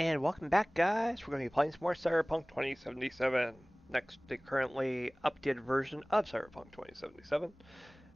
And welcome back, guys. We're going to be playing some more Cyberpunk 2077. Next, the currently updated version of Cyberpunk 2077.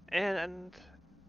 And,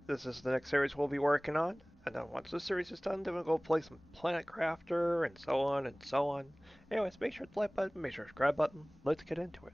this is the next series we'll be working on. And then once this series is done, then we'll go play some Planet Crafter and so on and so on. Anyways, make sure to like button, make sure to subscribe button. Let's get into it.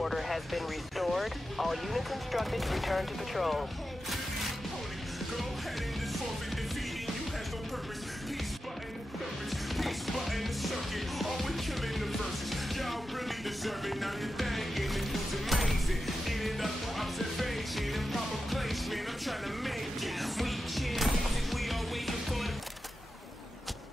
order has been restored. All units instructed to return to patrol.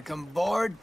To come aboard?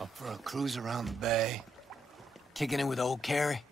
Up for a cruise around the bay? Kicking it with old Kerry?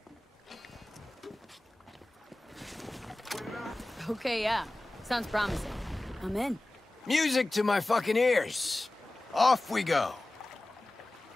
Okay, yeah. Sounds promising. I'm in. Music to my fucking ears. Off we go.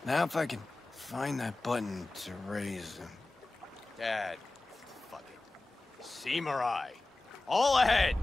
Now if I can find that button to raise them. Dad, fuck it. Seam or All ahead!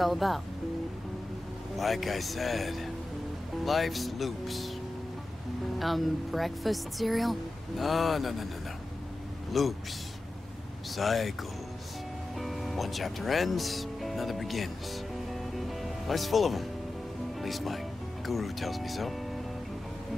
All about. Like I said, life's loops. Um, breakfast cereal? No, no, no, no, no. Loops. Cycles. One chapter ends, another begins. Life's full of them. At least my guru tells me so.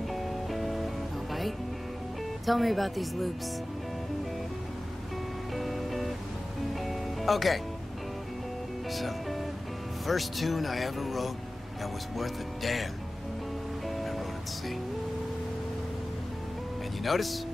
All right. Tell me about these loops. Okay. So, first tune I ever wrote that was worth a damn. I wrote at sea. And you notice?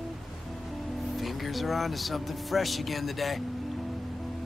Fingers are on to something fresh again today.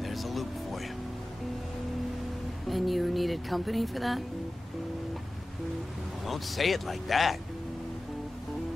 There's a loop for you. And you needed company for that? Don't say it like that.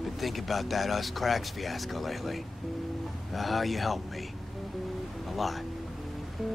But think about that us cracks fiasco lately. About how you helped me. A lot.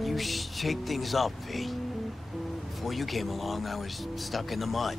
You shake things up, V. Before you came along, I was stuck in the mud.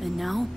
And now?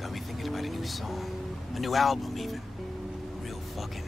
Got me thinking about a new song. A new album, even. A real fucking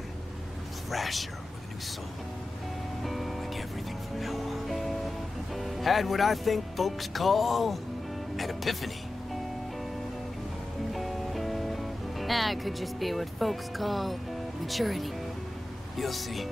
thrasher with a new soul. Like everything from now on. Had what I think folks call an epiphany. That could just be what folks call maturity. You'll see.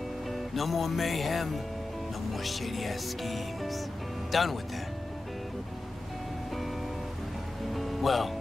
No more mayhem, no more those shady ass schemes. Done with that. Well,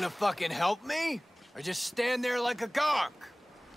gonna fucking help me? Or just stand there like a gonk?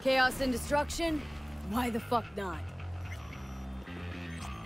Chaos and destruction? Why the fuck not?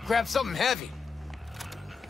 Grab something heavy.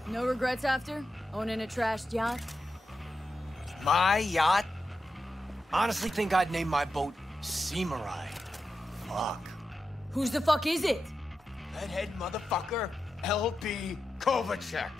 No regrets after? Owning a trashed yacht? My yacht? Honestly think I'd name my boat Seamurai. Fuck. Whose the fuck is it? That head motherfucker, L.B. Kovacek.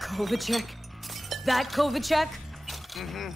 Kovacek? That Kovacek? Mm-hmm.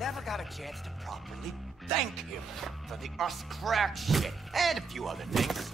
Never got a chance to properly thank him for the us crack shit and a few other things.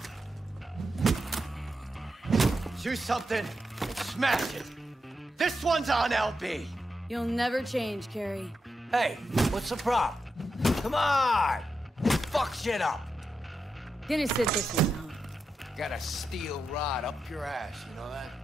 Do something, smash it. This one's on LB. You'll never change, Kerry. Hey, what's the problem? Come on! Fuck shit up! Gonna sit this one out. Got a steel rod up your ass, you know that?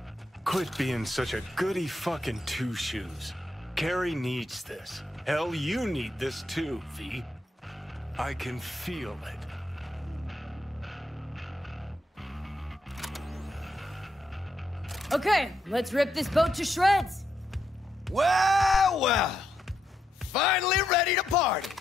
Quit being such a goody fucking two shoes. Kerry needs this. Hell, you need this too, V. I can feel it. Okay, let's rip this boat to shreds. Well, well. Finally ready to party.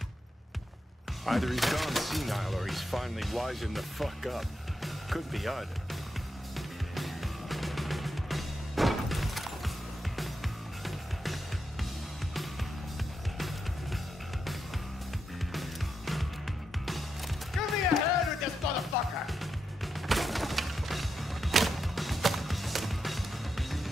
Either he's gone senile or he's finally wising the fuck up. Could be either.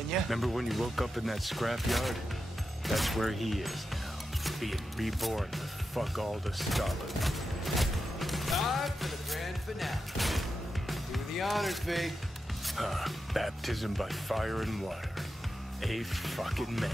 A little you? Remember when you woke up in that scrapyard? That's where he is now. Being reborn with fuck all to stop it. Time for the grand finale. Do the honors, big. Uh, baptism by fire and water. A fucking man.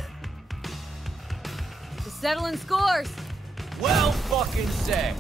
To settling scores. Well fucking said.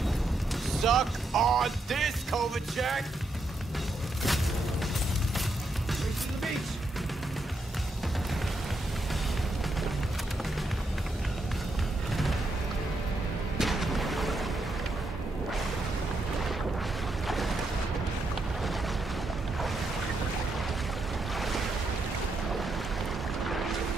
Suck on this, Kovacek.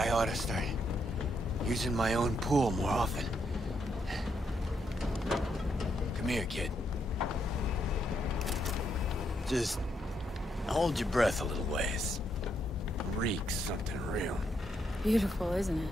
I ought to start using my own pool more often. Come here, kid. Just hold your breath a little ways. Reeks something real. Beautiful, isn't it?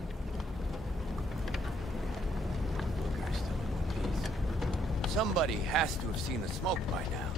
Somebody has to have seen the smoke by now.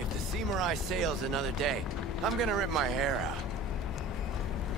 If the Seamurai sails another day, I'm gonna rip my hair out.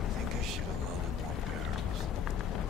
I think I should have loaded more barrels.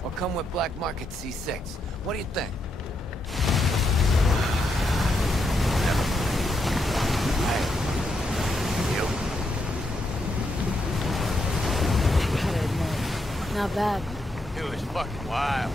Or come with Black Market C6. What do you think? Hey. You? Admit, not bad. It was fucking wild.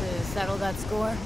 To settle that score?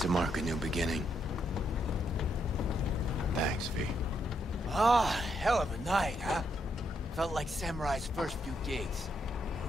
To mark a new beginning. Thanks, V. Ah, hell of a night, huh? Felt like Samurai's first few gigs.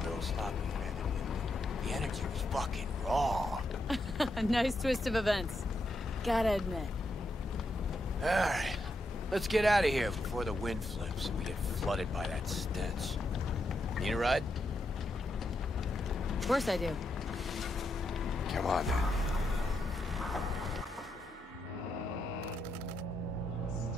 A little sloppy, man. The energy was fucking raw. A nice twist of events. Gotta admit. Alright, let's get out of here before the wind flips and we get flooded by that stench. Need a ride? Of course I do. Come on now.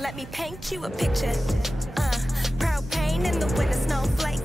Let me paint you a picture. Uh, pain in the winter, snowflake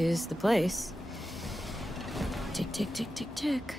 is the place. Tick, tick, tick, tick, tick.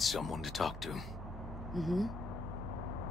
Needed someone to talk to. Mm-hmm.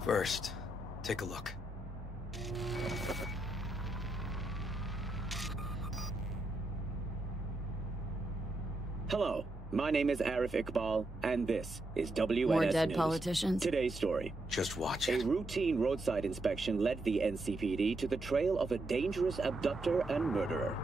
First, take a look. Hello, my name is Arif Iqbal, and this is WNS More dead News. politicians? Today's story. Just watch A routine roadside inspection led the NCPD to the trail of a dangerous abductor and murderer.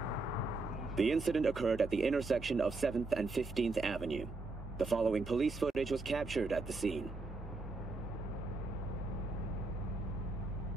The incident occurred at the intersection of 7th and 15th Avenue. The following police footage was captured at the scene.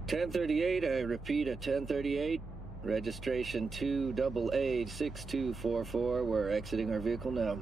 1038, I repeat at 1038. Registration 2 double A 6244. We're exiting our vehicle now.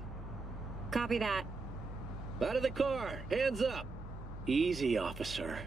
Copy that. Out of the car! Hands up! Easy, officer.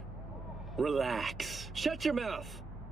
Relax. Shut your mouth!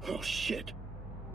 Oh, shit.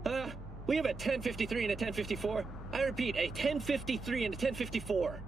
Uh, we have a 1053 and a 1054. I repeat, a 1053 and a 1054.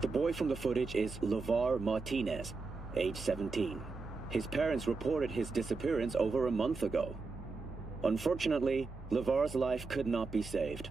The boy from the footage is LeVar Martinez, age 17. His parents reported his disappearance over a month ago. Unfortunately, LeVar's life could not be saved.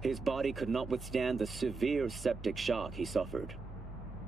His body could not withstand the severe septic shock he suffered.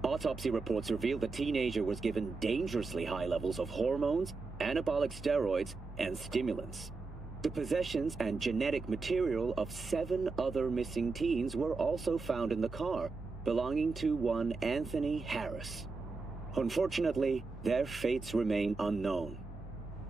Autopsy reports reveal the teenager was given dangerously high levels of hormones, anabolic steroids, and stimulants. The possessions and genetic material of seven other missing teens were also found in the car, belonging to one Anthony Harris. Unfortunately, their fates remain unknown.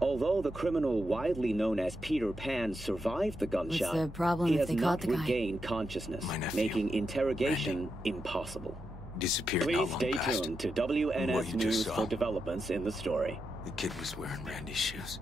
Although the criminal widely known as Peter Pan survived the gunshot, the problem he if has they not caught the guy? regained consciousness, making interrogation impossible. Disappeared not Please long stay past. tuned to WNS News saw. for developments in the story. The kid was wearing Randy's shoes.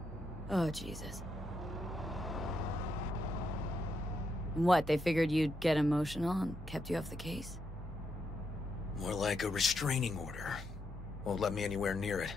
Oh, Jesus. What, they figured you'd get emotional and kept you off the case? More like a restraining order. Won't let me anywhere near it.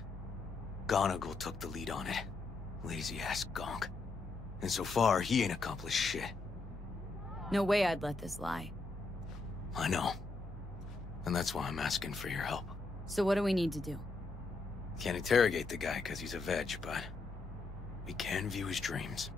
Gonigal took the lead on it. Lazy ass gonk. And so far, he ain't accomplished shit. No way I'd let this lie. I know. And that's why I'm asking for your help. So what do we need to do? Can't interrogate the guy because he's a veg, but we can view his dreams.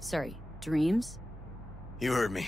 Sorry, dreams? You heard me.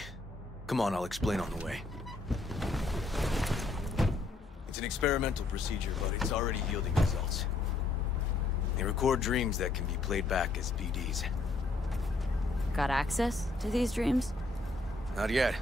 Come on, I'll explain on the way. It's an experimental procedure, but it's already yielding results. They record dreams that can be played back as BDs. Got access to these dreams? Not yet,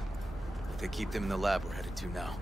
but they keep them in the lab we're headed to now.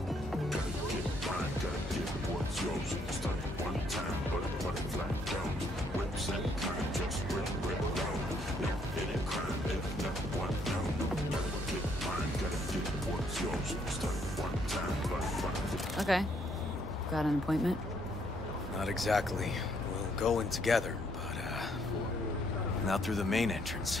Not exactly. We'll go in together, but, uh... Not through the main entrance.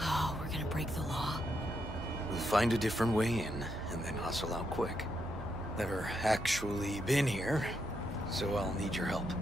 Oh, we're gonna break the law. We'll find a different way in, and then hustle out quick. Never actually been here, so I'll need your help.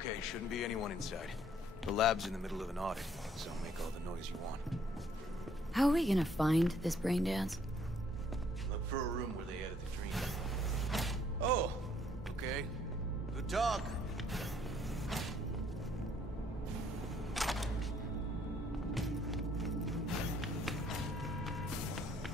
okay. Shouldn't be anyone inside. The lab's in the middle of an audit, so make all the noise you want. How are we gonna find this brain dance? Look for a room where they edit the dream. Oh, okay. Good talk.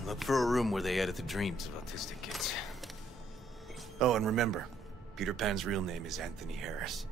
Look for a room where they edit the dreams of autistic kids. Oh, and remember, Peter Pan's real name is Anthony Harris.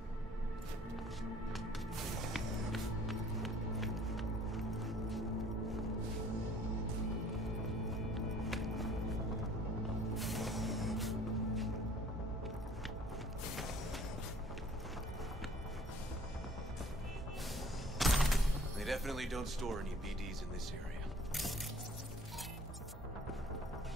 Don't store any BDs in this area.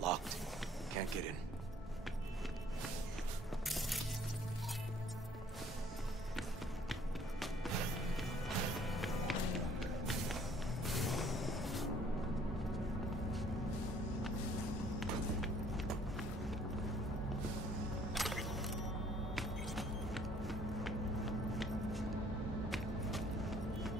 Locked. Can't get in.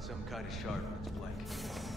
Some kind of shard on its blank.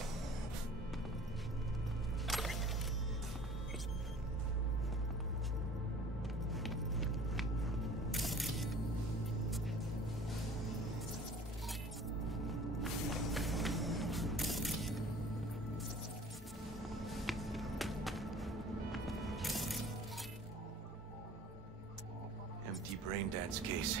Empty brain dance case.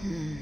Hmm.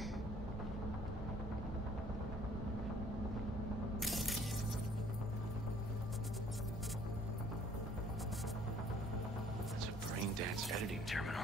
It's a brain dance editing terminal.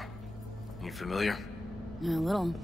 You familiar? A little.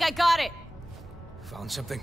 Think I got it. Found something?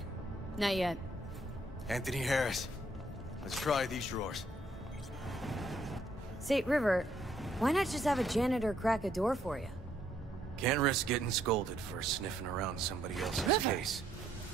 Not yet. Anthony Harris. Let's try these drawers. Say, River, why not just have a janitor crack a door for you? Can't risk getting scolded for sniffing around somebody else's River. case.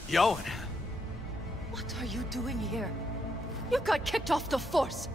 Yowen! What are you doing here? You got kicked off the force.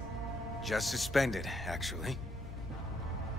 Just suspended, actually.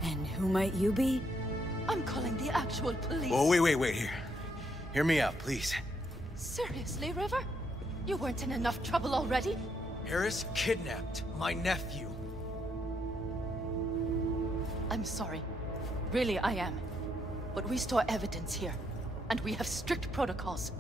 And who might you be? I'm calling the actual police. Oh, wait, wait, wait, here. Hear me out, please. Seriously, River? You weren't in enough trouble already? Harris kidnapped my nephew. I'm sorry. Really, I am. But we store evidence here. And we have strict protocols.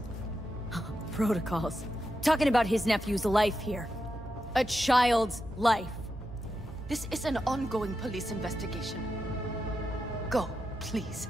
Protocols. Talking about his nephew's life here. A child's life. This is an ongoing police investigation. Go, please.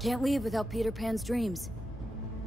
Can't leave without Peter Pan's dreams.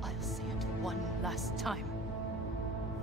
I'll say it one last time.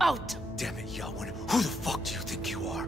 Out! Damn it, Yowen. Who the fuck do you think you are?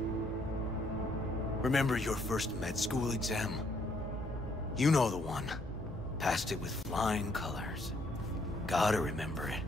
Remember your first med school exam? You know the one. Passed it with flying colors. Gotta remember it.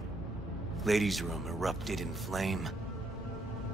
Ladies' room erupted in flame.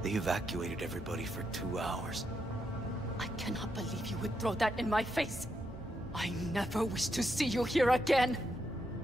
They evacuated everybody for two hours. I cannot believe you would throw that in my face. I never wish to see you here again.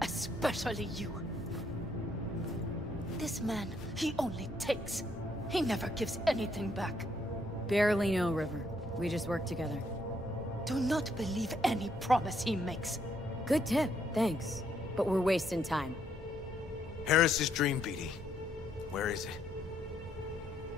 Especially you. This man, he only takes. He never gives anything back. Barely know River. We just work together. Do not believe any promise he makes. Good tip, thanks. But we're wasting time. Harris's dream, Petey. Where is it?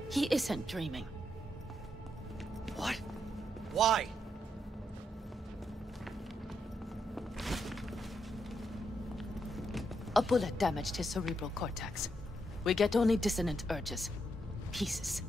He isn't dreaming. What? Why? A bullet damaged his cerebral cortex. We get only dissonant urges. Pieces.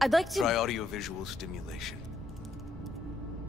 I'd like to. Try audiovisual stimulation.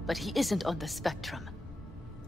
But he isn't on the spectrum.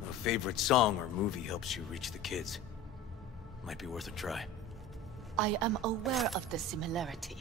A favorite song or movie helps you reach the kids. Might be worth a try. I am aware of the similarity.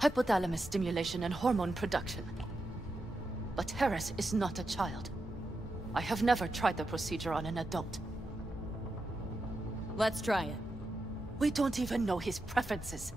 Hypothalamus stimulation and hormone production. But Harris is not a child. I have never tried the procedure on an adult. Let's try it. We don't even know his preferences.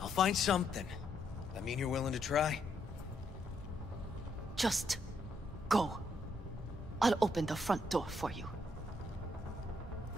I'll find something. I mean you're willing to try? Just go. I'll open the front door for you.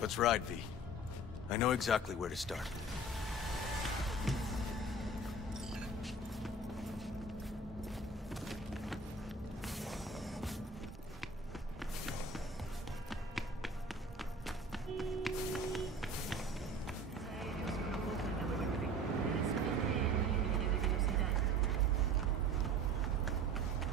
Let's ride, V. I know exactly where to start.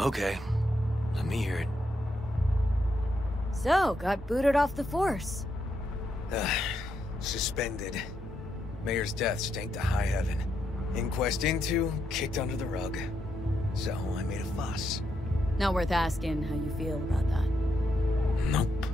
Okay. Let me hear it. So, got booted off the force. Suspended. Mayor's death stank to high heaven. Inquest into, kicked under the rug. So I made a fuss. Not worth asking how you feel about that. Nope.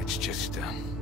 It's just, um...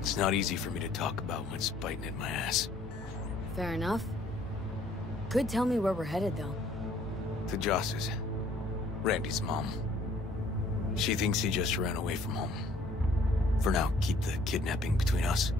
It's not easy for me to talk about what's biting at my ass. Fair enough. Could tell me where we're headed, though. To Joss's. Randy's mom. She thinks he just ran away from home. For now, keep the kidnapping between us.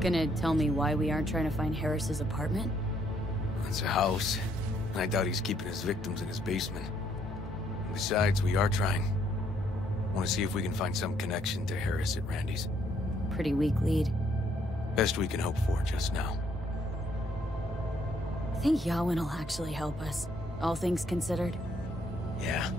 Gonna tell me why we aren't trying to find Harris's apartment? It's a house. and I doubt he's keeping his victims in his basement. And besides, we are trying. Want to see if we can find some connection to Harris at Randy's. Pretty weak lead. Best we can hope for just now. I think Yawin will actually help us, all things considered. Yeah.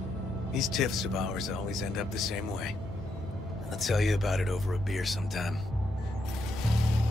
These tiffs of ours always end up the same way. I'll tell you about it over a beer sometime.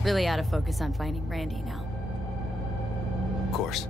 Really out of focus on finding Randy now. Of course.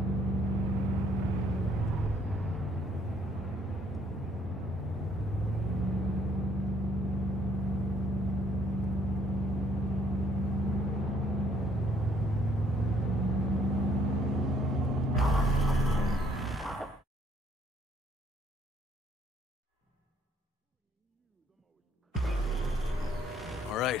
Right.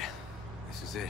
This is it.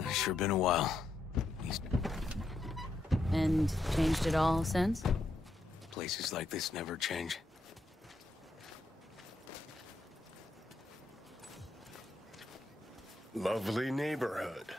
It's sure been a while. These And changed it all since? places like this never change. Lovely neighborhood.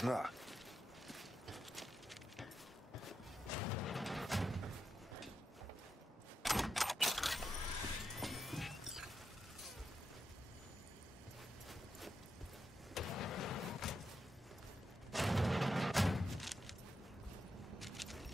Mwah.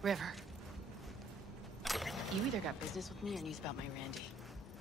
River. You either got business with me or news about my Randy.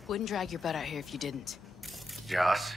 Wouldn't drag your butt out here if you didn't. Joss,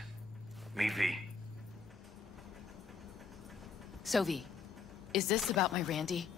me V. So, V, is this about my Randy?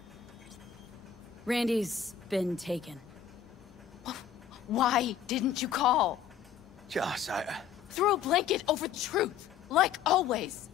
Randy's been taken. Why didn't you call? Joss, I... Uh, Throw a blanket over the truth, like always.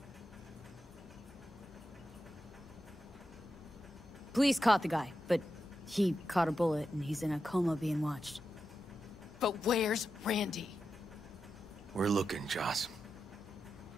Police caught the guy, but he caught a bullet and he's in a coma being watched. But where's Randy? We're looking, Joss.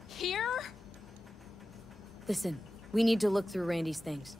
Here? Listen, we need to look through Randy's things.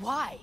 Why?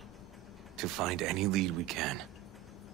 To find any lead we can.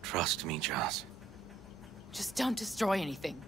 Trust me, Joss. Just don't destroy anything.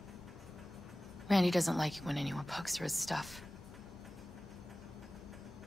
Randy doesn't like it when anyone pokes through his stuff.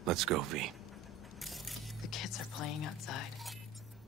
Let's go, V. The kids are playing outside.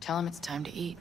Tell them it's time to eat.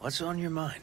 What's on your mind?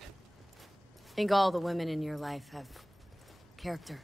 think all the women in your life have character.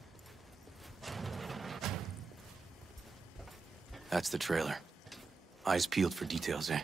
That's the trailer. Eyes peeled for details, eh?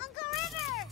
Uncle River!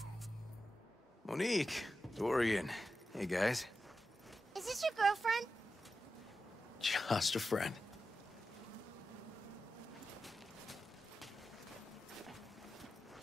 Monique, Dorian. Hey, guys. Is this your girlfriend? Just a friend.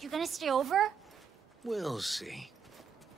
You gonna stay over? We'll see.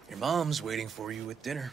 Your mom's waiting for you at dinner.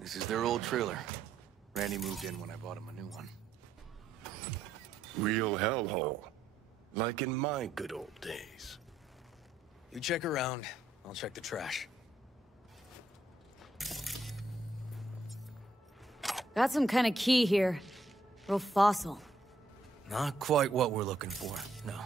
This is their old trailer. Randy moved in when I bought him a new one. Real hellhole. Like in my good old days. You check around, I'll check the trash. Got some kind of key here. Real fossil. Not quite what we're looking for, no.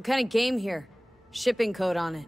Some kind of game here. Shipping code on it.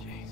Jeez.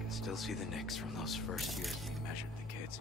Can still see the nicks from those first years we measured the kids.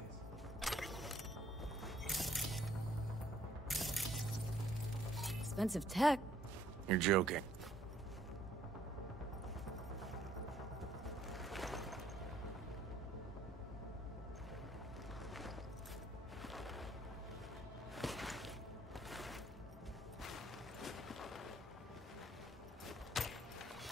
Expensive tech. You're joking.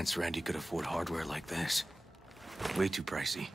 Chance Randy could afford hardware like this. Way too pricey.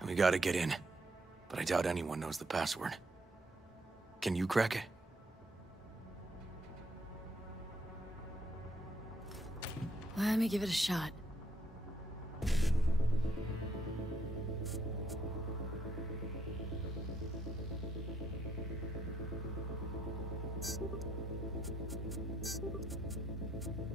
And we gotta get in. But I doubt anyone knows the password. Can you crack it? Let me give it a shot.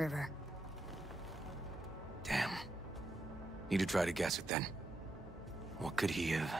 river. Damn. Need to try to guess it then. What could he have?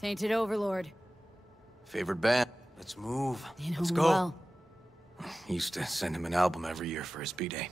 Tainted Overlord. Favorite band. Let's move. You know Let's go. Well. Used to send him an album every year for his B-Day.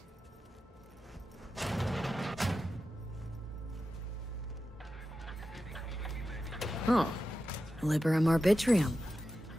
Huh. Liberum Arbitrium.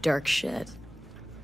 Dark shit.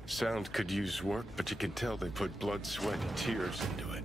Sound could use work, but you can tell they put blood, sweat, and tears into it.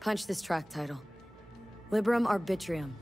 Punch this track title. Liberum Arbitrium.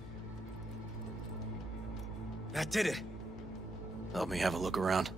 That did it. Help me have a look around.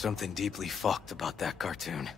Something deeply fucked about that cartoon.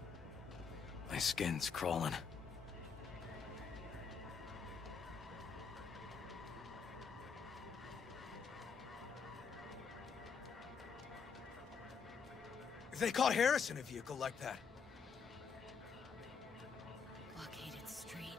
My skin's crawling. They caught Harris in a vehicle like that. Blockaded street.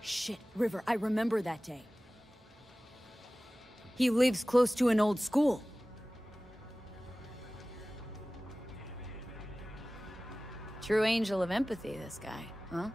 Shit, River, I remember that day. He lives close to an old school. True angel of empathy, this guy, huh?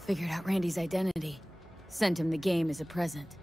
Figured out Randy's identity. Sent him the game as a present.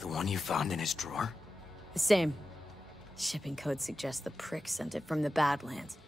The one you found in his drawer? The same. Shipping code suggests the prick sent it from the Badlands.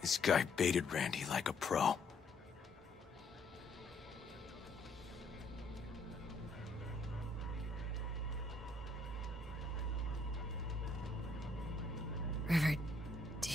This guy baited Randy like a pro.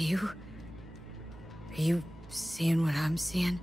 You... Are you seeing what I'm seeing?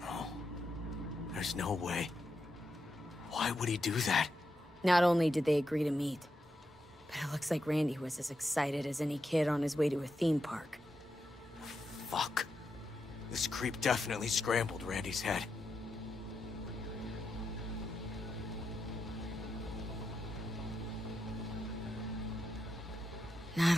No. There's no way. Why would he do that? Not only did they agree to meet, but it looks like Randy was as excited as any kid on his way to a theme park. Fuck. This creep definitely scrambled Randy's head.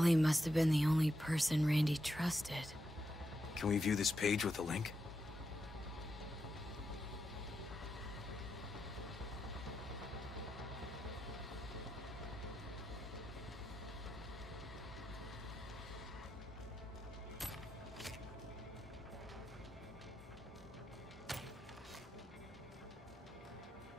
Natalie must have been the only person Randy trusted. Can we view this page with a link?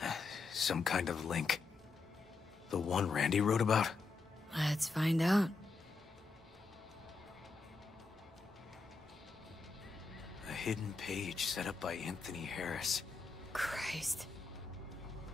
Some kind of link. The one Randy wrote about? Let's find out. A hidden page set up by Anthony Harris. Christ.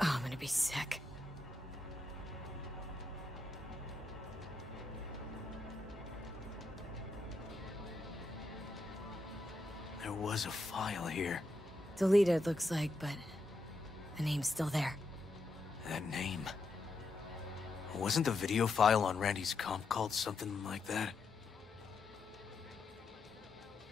Oh, I'm gonna be sick. There was a file here. Deleted, looks like, but the name's still there. That name. Wasn't the video file on Randy's comp called something like that?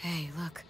Hey, look.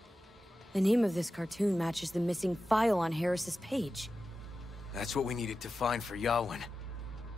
The name of this cartoon matches the missing file on Harris's page. That's what we needed to find for Yawin.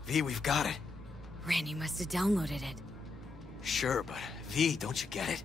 V, we've got it. Randy must have downloaded it. Sure, but V, don't you get it?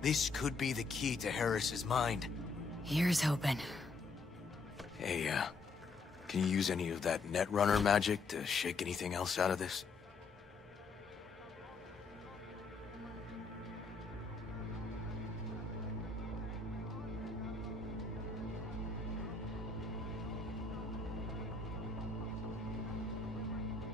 This could be the key to Harris's mind. Here's hoping. Hey, uh, can you use any of that Netrunner magic to shake anything else out of this?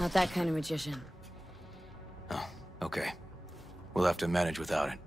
Not that kind of magician. Oh, okay. We'll have to manage without it.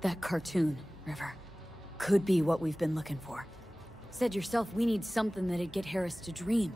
That cartoon, River, could be what we've been looking for. Said yourself we need something that'd get Harris to dream.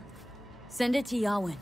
Send it to Yawin.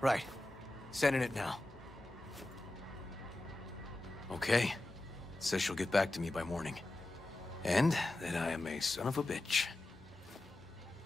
Right. Sending it now. Okay. Says she'll get back to me by morning. And that I am a son of a bitch.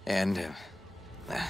And, uh, eh,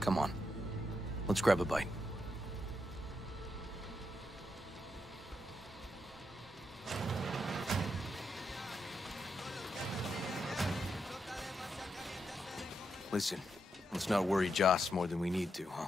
come on. Let's grab a bite. Listen, let's not worry Joss more than we need to, huh?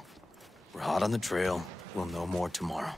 We're hot on the trail. We'll know more tomorrow.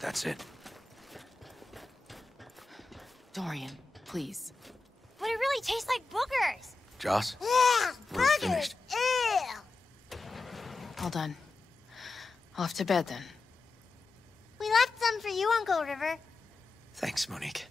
That's it. Dorian, please. But it really tastes like boogers. Joss? Yeah, We're boogers. finished. Ew. All done. Off to bed then. We left some for you, Uncle River. Thanks, Monique.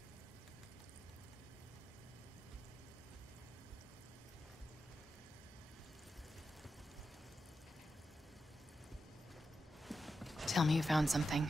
Tell me you found something.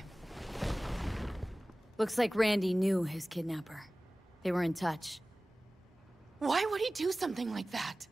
Looks like Randy knew his kidnapper. They were in touch. Why would he do something like that?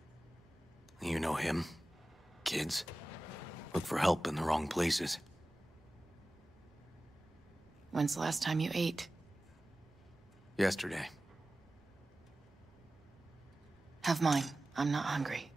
You know him. Kids. Look for help in the wrong places. When's the last time you ate? Yesterday. Have mine. I'm not hungry.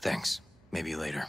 Thanks. Maybe later.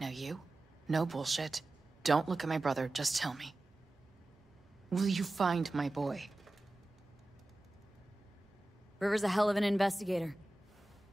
Now you? No bullshit. Don't look at my brother, just tell me. Will you find my boy? River's a hell of an investigator.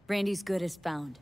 Randy's good as found.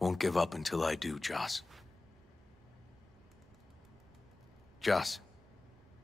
Won't give up until I do, Joss. Joss,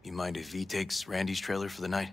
you mind if V takes Randy's trailer for the night?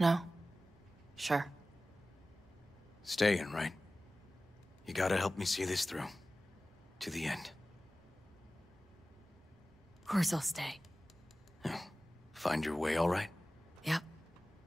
No? Sure. Staying, right? You gotta help me see this through. To the end. Of course I'll stay. Find your way all right? Yep.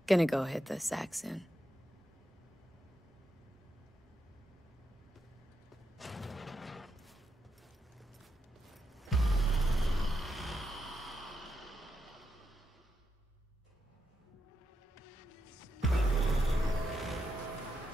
Gonna go hit the sack soon.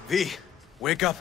V, wake up.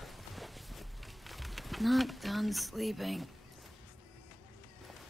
Not done sleeping.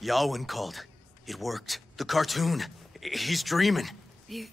Yawin called. It worked. The cartoon. He's dreaming. You,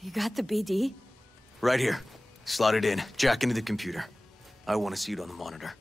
you got the BD? Right here. Slot it in. Jack into the computer. I want to see it on the monitor.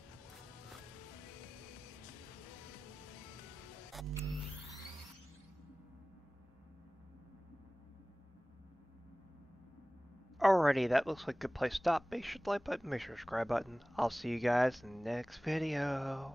Alrighty, that looks like a good place to stop. Make sure to like button, make sure to subscribe button. I'll see you guys in the next video.